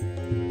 Bye.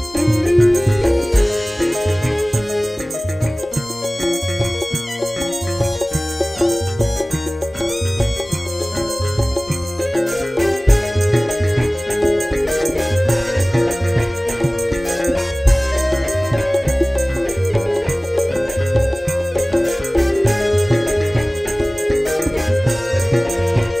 Música